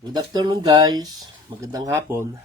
Good afternoon guys. Magandang hapon.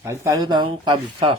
Kain tayo ng pabita.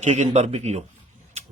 Chicken barbecue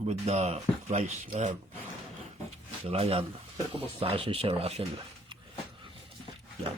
with the rice. Ayan. Si Ryan. Saka si Sir Russell. Yan.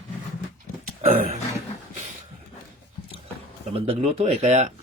Naman nagluto eh, kaya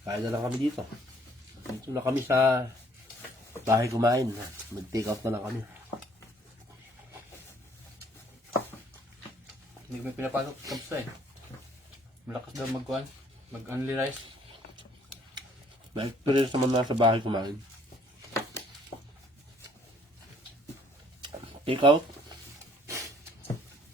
kaya na lang kami dito. Dito na kami sa bahay kumain. Nag-take out na lang kami. Hindi ko may pinapasok sa kapsa eh. Malakas daw magkuhan. Mag-only rice. Na-experience naman na sa bahay kumain. Take out.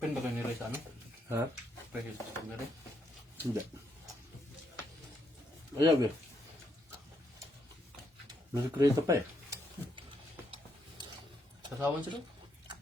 Pwede ba kayo ni rice ano? Ha? Pwede sa pagkari. Hindi. Ayaw eh. May sekreto pa eh. Sasawan sila.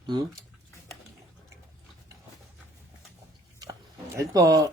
Hmm? Ayun po.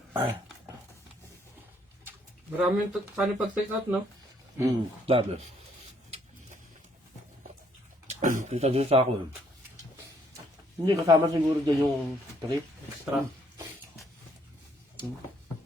Maraming sana pag take out, no? Hmm, dami. Kita din sa ako. Hindi, kasama siguro dyan yung pre. Extra.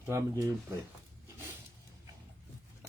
Kasama dyan yung pre.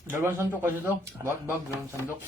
Dalawang sandok kasi daw. Bag bag, dalawang sandok.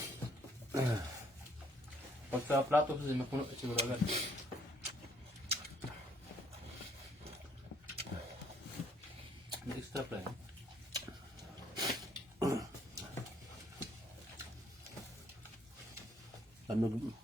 Pag sa plato kasi mapuno siguro agad. May extra pa eh.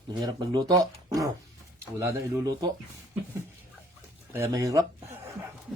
Mahirap magluto. Wala na iluluto. Kaya mahirap.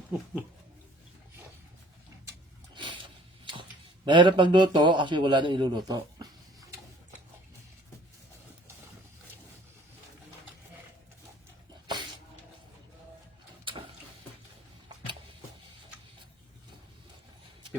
mahirap magluto kasi wala na iluluto.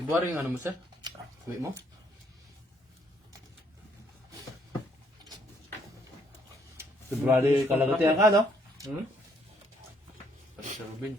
February yung ano mo sir? Uwi mo? February kalagatian ka, no? Hmm? Pati sa Ruben.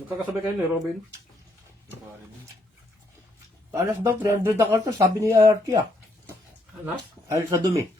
Magkakasabay kayo ni Robin. February din. Alas daw, 300 ang karto, sabi ni Archie ah. Ano? Ayos sa dumi.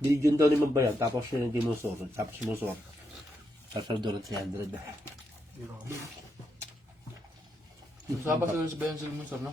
Di yun daw ni Mabayan, tapos yun ang ginuso, tapos sinuso. Tapos doon 300. Kung sa ba sa bayan sila mo sir no?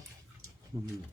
Mhm.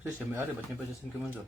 Kasi siya may-ari, ba't niya pa siya sin Kimonso?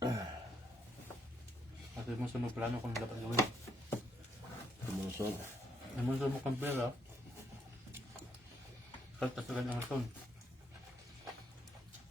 Kasi mo sa mga plano kung dapat gawin. Sinuso. Ay mo kang pera. Kaltas agad ang rason.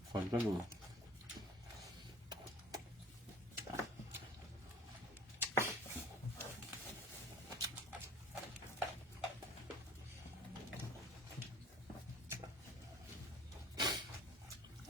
Kanta mo.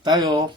Tayo,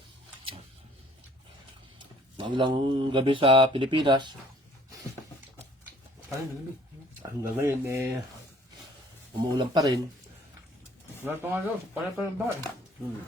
maglang gabi sa Pilipinas, hanggang ngayon eh, umuulan pa rin. Wala pa nga daw. Pare pa rin ba? Hmm.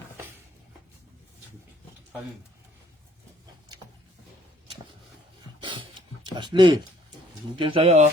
Kanin. Ashley, hindi sa'yo ah.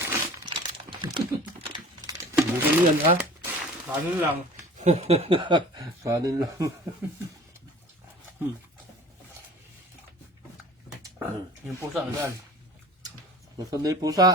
Hindi yan ha. Kanin lang. Kanin lang. Yung pusa, nagaan. Gusto na yung pusa.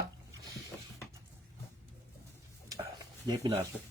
Hindi pinasok.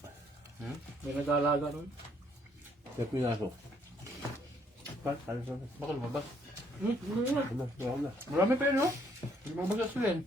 Hmm? May nag-aalaga nun. Hindi pinasok. Ano sa Baka lumabas. Hmm? Ano na? Ano, ano na. Marami pa yun, no? Hindi mo sila yun.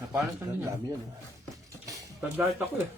Napanas na din yan. dami yan. ah. Tag-diet ako eh.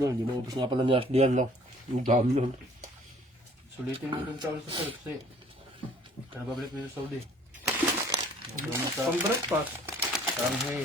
No, hindi mo upos nga pala ni Ashley yan, no? Ang dami nun. Sulitin mo itong travel sa sir kasi kaya babalik dito sa Saudi. Mo Pang breakfast. Shanghai.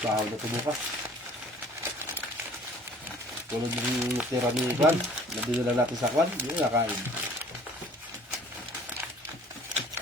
Sahal na ito bukas. Tulad yung tira ni Juan, nabili na natin sa Juan, hindi na nakain.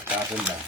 Kapon lang.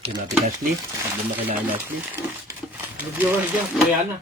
Sinabi Ashley, hindi mo kailangan Ashley. May viewers dyan. Koreana.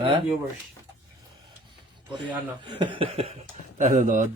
Ha? May viewers. Koreana. Nanonood.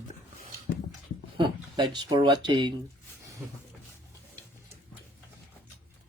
Thanks for watching.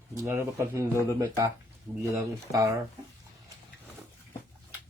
Hindi na napapansin ni Lolo Meta. Hindi lang star.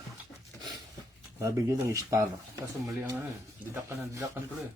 Nabigyan ng star. Kaso mali ang ano eh. Didak ka na, didak ka na tuloy.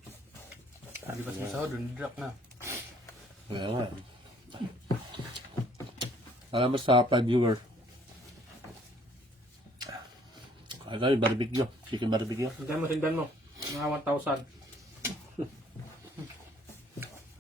Hindi pa sumasahod, doon didak na. Kaya nga. Alam mo sa five viewer. Kaya yung barbecue. Chicken barbecue. Hindan mo, hindan mo. Mga 1,000.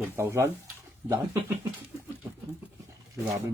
1,000? Daan? Grabe.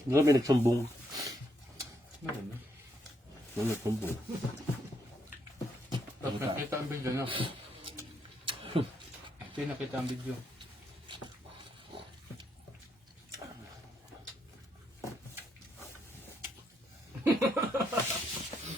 Di ba may nagsumbong? Meron na. May nagsumbong. Tapos nakita ang video nyo. Ito yung nakita ang video.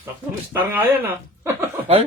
Tatlong star nga yan ah. Ay?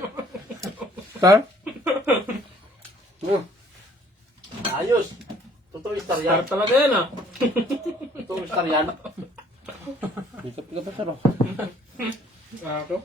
Star? Ayos! Totoo star Star talaga yan ah. Totoo star yan. Pikap ka ba sir? oh? Ah, ito.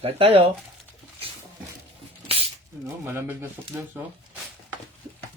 Kahit tayo. Ano, malamig na soft drinks oh.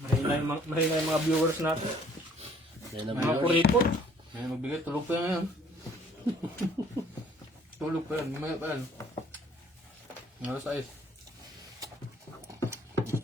Mahina yung, mga- mahina yung mga viewers natin. Yan ang Mga viewers. kuripot. May magbigay, tulog pa yan ngayon. tulog pa yan, mamaya pa yan. Ang alas ayos.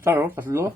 Star oh, tatlo.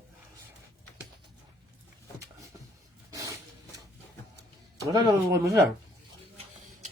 Wala na lang mo siya.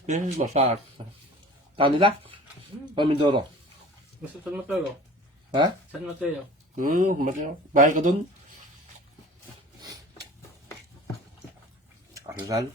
Yan mo sa kanila. Pamindoro. Gusto saan mo tayo? Ha? Saan mo tayo? Hmm, mati Bahay ka dun. Rizal.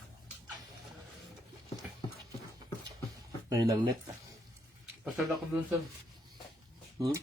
May nang net. Pasal ako dun sa Hmm?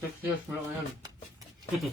6 years mo lang ngayon.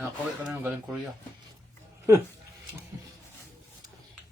Nakakawin ka na ng galing Korea.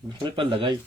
Gusto may panlagay.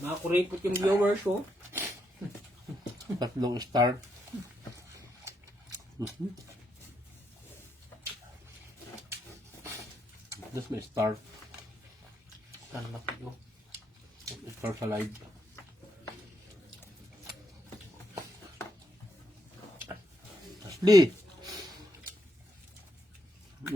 Mga kuripot yung viewers ko. Tatlong star. Mhm. Tapos may star. Saan makiyo? Star sa live.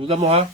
Ulam mo ha?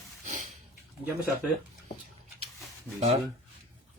Diyan ba sa? Busy. Ha?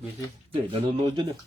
Busy. Hindi, nanonood yun eh.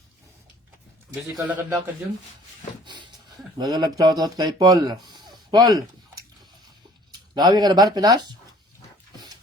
Busy ka lakad-lakad yun. Mga nag-shoutout kay Paul. Paul! Nakawin ka na ba, Pinas?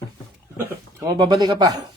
Kung babalik ka pa.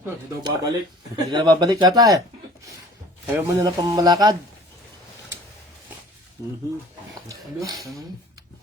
Hindi daw babalik. Hindi na babalik yata eh. Ayaw mo na ng pamamalakad. Mhm. Ano? Ano?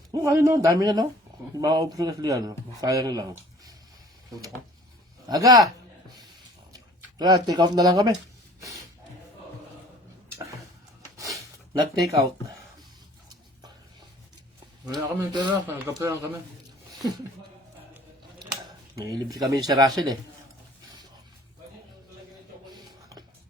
Kung ano no, dami na no. Mga option na sila, no? Sayang lang. Aga! Kaya, take out na lang kami. Nag-take out. Wala na kami pera. Nagkapra lang kami. Nailib si kami si Russell eh.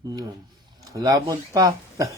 Hmm. Lamon pa.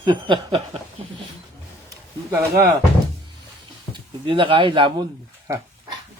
Talaga. Hindi na kain, lamon. Ha.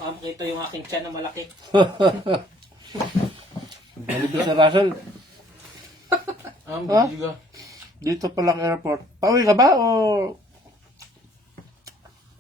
Baka makita yung aking tiyan na malaki. Nailib si Russell. Ah, Ha? busy ka. Dito pa lang airport. Pauwi ka ba o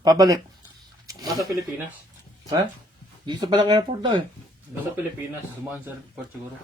pabalik? Nasa Pilipinas. Ha? Dito pa lang airport daw eh. Nasa Pilipinas. Dumaan sa airport siguro.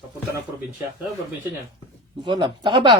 Papunta ng probinsya. Ano probinsya niyan? Hindi ko alam. Taka ba?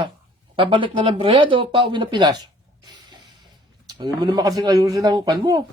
Pabalik na lang o pauwi na Pinas? Ayaw mo naman kasing ayusin ang pan mo.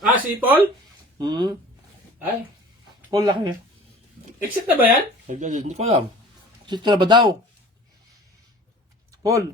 Ah, si Paul? Hmm. Ay, Paul laki. exit na ba yan? Ay, ganyan, hindi ko alam. Sitra ba daw? Paul.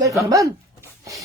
Teka naman.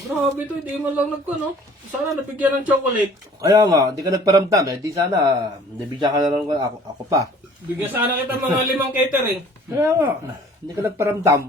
Grabe to, hindi mo lang nagko, no? Sana nabigyan ng chocolate. Kaya nga, hindi ka nagparamdam eh. Di sana, nabigyan ka na lang ako, ako pa. Bigyan sana kita mga limang catering. Kaya nga, hindi ka nagparamdam.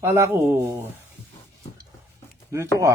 Akala ko, dito ka.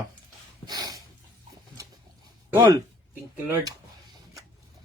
Paul, Thank you, Lord.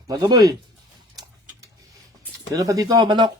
magaboy. Sino pa dito, manok?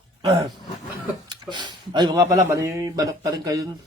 Ay, mga pala, mani manok pa rin kayo.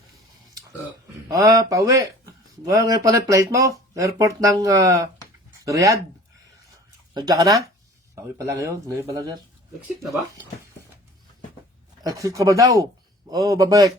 Ah, pauwi. Well, ngayon pala yung flight mo. Airport ng ah, Riyadh. Nandiyan ka na? Pauwi pala ngayon. Ngayon pala, sir. Exit na ba? Exit ka ba daw? Oo, oh, babalik.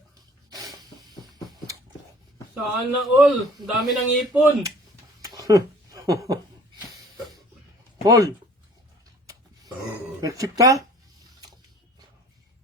Sana all. Ang dami ng ipon. Paul! Exit ka?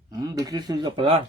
Hmm, bigkisin ka pala.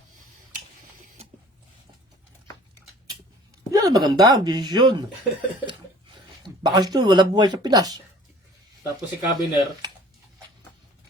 Yan ang maganda ang desisyon. Bakasyon, walang buhay sa Pinas. Tapos si Cabiner.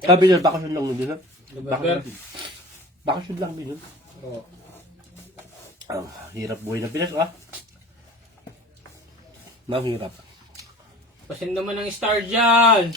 Sabi niya, bakasyon lang ha? November. Bakasyon. Bakasyon lang din. Oh. Ang hirap buhay ng Pinas, ah. Ang hirap. Pasin naman ng star dyan.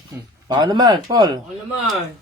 Baka naman, Paul. Ano naman?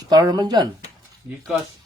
Star naman dyan. Gcash.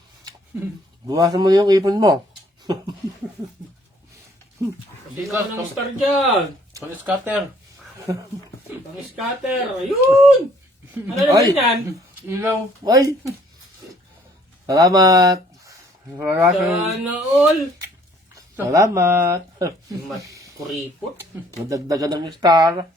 Buwasan mo yung ipon mo. Pasin naman ng star dyan. Pang scatter. Pang scatter. Ayun! Ano naman Ay. yan? Ilaw. Ay! Salamat! Salamat! Sana all. Salamat! Mat kuripot. Nadagdagan ng star.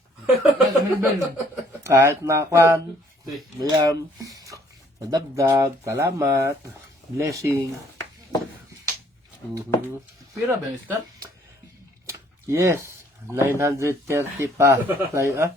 Kahit na kwan. Mayam. Nadagdag. Salamat. Blessing. Mhm. Pira ba yung star? Yes. 930 pa. Flight, ah?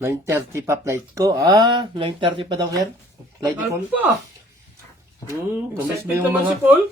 930 pa flight ko. Ah, 930 pa daw, sir. Flight ko. Ano pa? Hmm, Excited yung naman si mga... Paul.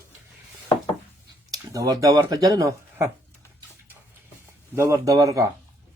Dawar-dawar ka dyan, ano? Ha? Dawar-dawar ka.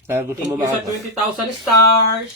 Kaya gusto Thank mo you sa makaka. 20,000 stars.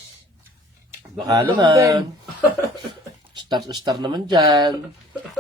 Baka naman. Star star naman dyan.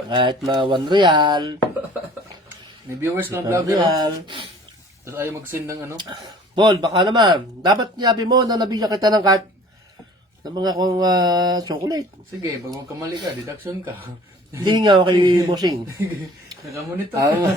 Kahit na 1 real. May viewers ka ng 1 vlog, no? real. Tapos ayaw mag-send ng ano. Paul, baka naman. Dapat niyabi mo na nabigyan kita ng kahit ng mga kong ah, chocolate. Sige, pag magkamali ka, deduction ka. Hindi nga ako kay Bossing. Nakamonito Ang, ka.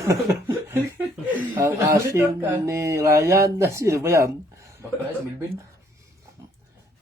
ang asim ni Ryan, na sino ba yan? Baka si Milbin.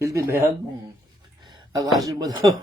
Pilpin ba yan? Hmm. Ang asim mo daw.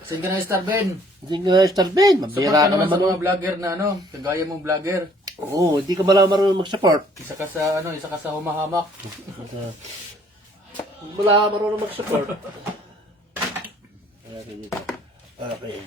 Send ka ng star, Ben. Hindi ka na Star Ben. Support Mabira ka ka naman sa naman. mga vlogger na ano, kagaya mong vlogger. Oo, hindi ka malang marunong mag-support. Isa ka sa ano, isa ka sa humahamak. Wala marunong mag-support. Okay, dito. Okay.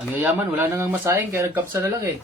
Ang yayaman, wala nang ang masaing, kaya nagkapsa na lang eh.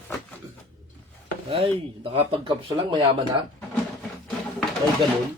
Ay, nakapag-capsa lang, mayaman ha. May ganun.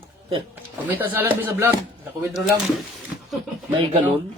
Kumita sa alam sa vlog, naka-withdraw lang. May ganun.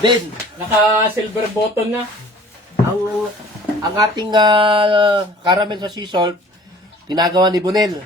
Ben, Naka-silver button na. ang ang ating uh, caramel sa sea salt, ginagawa ni Bonel.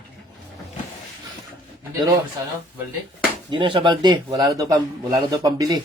Hindi Pero- sa ano, balde? Hindi na sa balde, wala na daw pam, wala na daw pambili.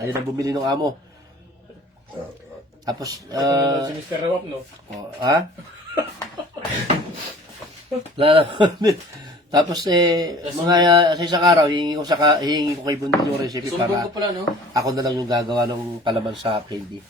Ayaw na bumili ng amo. Tapos, ah, si Mr. Rawap, no? oh, ha? wala na Tapos eh, mga uh, sa isang araw, hihingi ko, sa, ka- hihingi ko kay Bundin yung recipe Sumbong para ko pala, no? ako na lang yung gagawa ng palaman sa candy.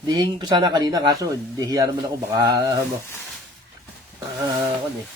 Hindi hingi ko sana kanina, kaso hindi hiya naman ako, baka ano, ah, ano eh,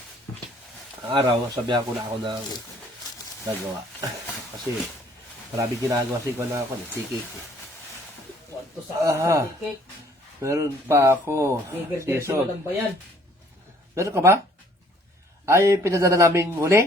ang araw, sabihan ko na ako ng gagawa. Kasi, marami ginagawa si ko na ako, eh, tiki. Want to Ah. cake. Meron pa ako, Bigger season. lang ba yan? Meron ka ba? Ay, pinadala namin huli?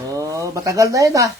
Oh, matagal na yun ah.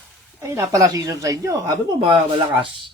Ay, napala season sa inyo. Sabi mo, malakas.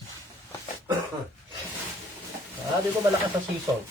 Sabi mo, malakas ang season.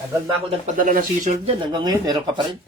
Tagal na ako nagpadala ng season dyan. Hanggang ngayon, meron ka pa rin.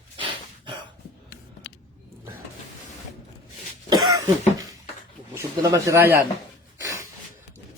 Busog na naman si Ryan.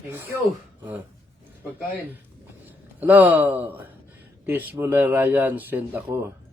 Thank you. Ah. Pagkain. Ano? Kiss mo na Ryan, send ako.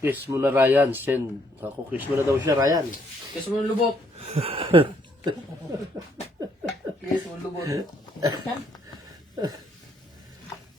Kiss mo na Ryan, send. Ako, kiss mo na daw siya, Ryan. Kiss mo ng lubot. Kiss mo ng lubot.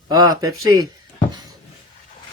Ah, Pepsi.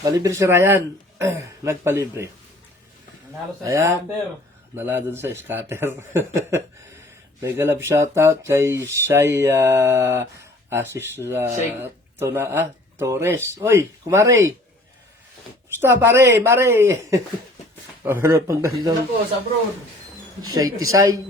Palibre si Ryan. Nagpalibre. Nanalo sa Ayan. scatter. Nala dun sa scatter. May galap shoutout kay Shai uh, Asis uh, Shai. Tona, ah, Torres. Oy, kumare. Gusta, pare, mare. Ano pang daw? Ako, sa abroad. Shay Tisay.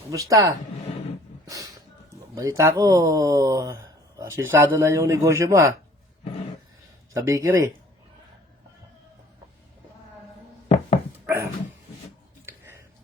Kumusta? Balita ko, asinsado na yung negosyo mo ha. Sa bakery.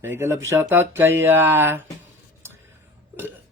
Mega love shoutout kay ah,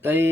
kay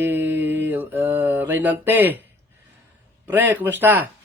uh, Reynante. Pre, kumusta?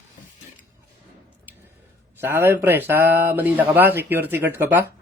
Sa akin, pre, sa Manila ka ba? Security guard ka ba?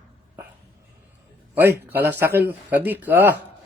Oy, kalasakil, kadik, ah.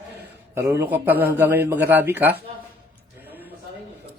Marunong ka pang hanggang ngayon mag-arabi ka?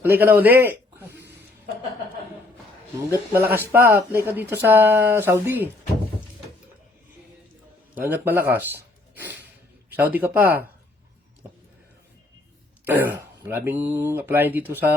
Play ka na uli. Hanggat malakas pa, play ka dito sa Saudi. Hanggat malakas. Saudi ka pa. Maraming apply dito sa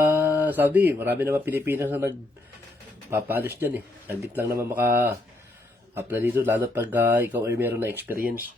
Saudi. Marami naman Pilipinas na nagpapalis dyan eh. Naglit lang naman maka apply dito lalo pag ah, ikaw ay meron na experience.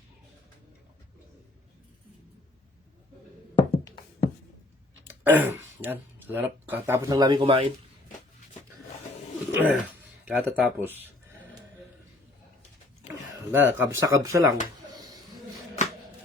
Yan. Sarap. Katapos lang namin kumain. Katatapos. Wala, kabsa-kabsa lang.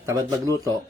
Tamad magluto.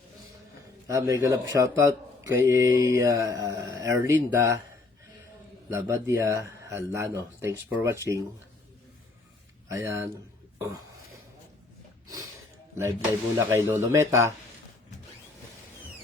ah, may galap shoutout kay uh, Erlinda Labadia Alano. Thanks for watching. Ayan. Live live muna kay Lolo Meta.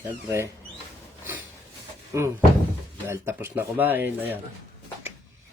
Siyempre. Mm. Dahil tapos na kumain. Ayan.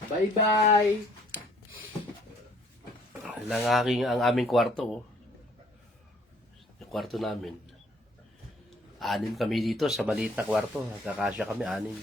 Bye-bye! Ang aking ang aming kwarto. Oh. Yung kwarto namin. Anim kami dito sa maliit na kwarto. Nagkakasya kami anim.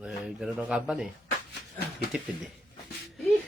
Yan. Eh, ganun ang company. Itipid eh.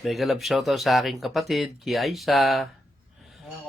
May galab shoutout sa aking kapatid, si Aisa.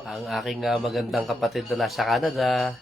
Ang aking ah, magandang kapatid na nasa Canada.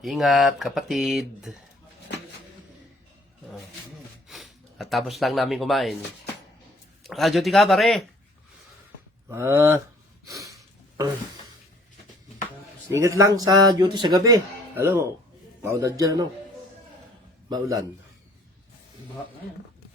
Ingat, kapatid. Oh. At tapos lang namin kumain. Ah, duty ka, pare. Ah. Ingat lang sa duty sa gabi. Alam mo, maulan dyan, ano? Maulan.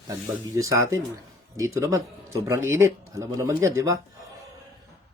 Tagbagyo dyan sa atin. Dito naman, sobrang init. Alam mo naman yan, di ba?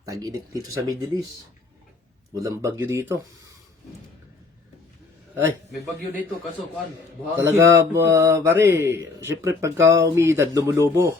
Tag-init dito sa Middle East. Walang bagyo dito. Ay, May bagyo dito, kaso kuan. Talaga, uh, pare, siyempre pagka umiidad, lumulubo.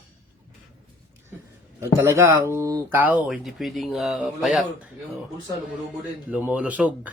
Ang talaga, ang tao, hindi pwedeng uh, Lumulubo, payat. Yung bulsa, lumulubo din. Lumulusog.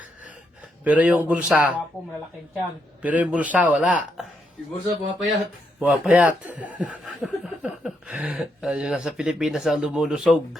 Pero yung bulsa, pero yung bulsa, wala. Bulsa, pumapayat. Pumapayat. yung nasa Pilipinas ang lumulusog.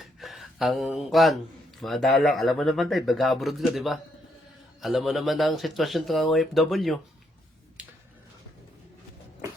Ang, kwan, madalang, alam mo naman tayo, baga-abroad ka, di ba? Alam mo naman ang sitwasyon ng OFW.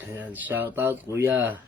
Ayan, shout out kuya.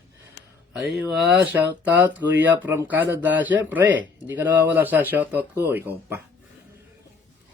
Aywa, shout out kuya from Canada. Siyempre, hindi ka nawawala sa shout out ko. Ikaw pa.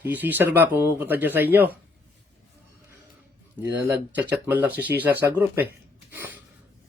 Si Cesar ba pumupunta dyan sa inyo? Hindi na nag-chat man lang si Cesar sa group eh.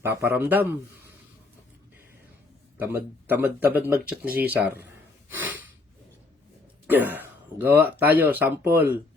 Paparamdam. Tamad, tamad, tamad mag-chat ni Cesar. Gawa tayo, sample.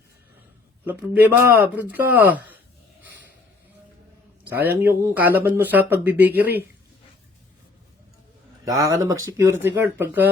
Wala problema, abroad ka. Sayang yung kalaman mo sa pagbibakery. Saka ka na mag-security guard pagka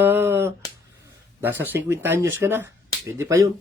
nasa 50 anyos ka na. Pwede pa yun.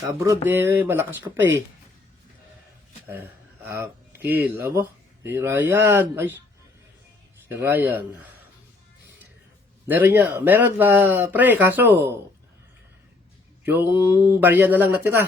Abroad, eh, malakas ka pa eh. Ah, Akil, abo? Si Ryan. Ay, si Ryan. Meron niya, meron pa, pre, kaso, yung barya na lang natira.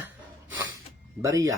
Barya.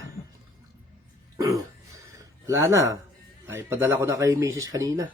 Wala na. Ay, padala ko na kay Mrs. kanina.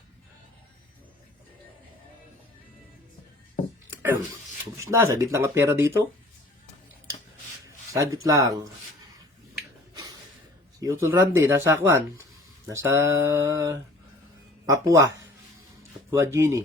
Tapos na, sagit lang ang pera dito. Sagit lang. Si Utol Randy, nasa Kwan. Nasa Papua. Papua Gini.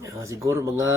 Ah, siguro mga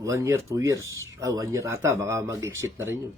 one year, two years. Ah, one year ata. Baka mag-exit na rin yun.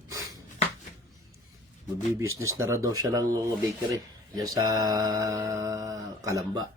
Magbi-business na rin daw siya ng bakery. Diyan sa Kalamba.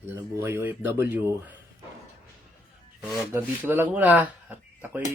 Ano na buhay OFW. So, hanggang dito na lang muna. At ako'y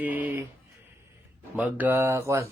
mag, uh, kwan,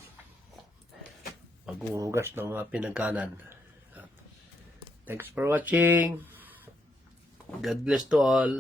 maghuhugas ng mga pinagkanan. Thanks for watching. God bless to all.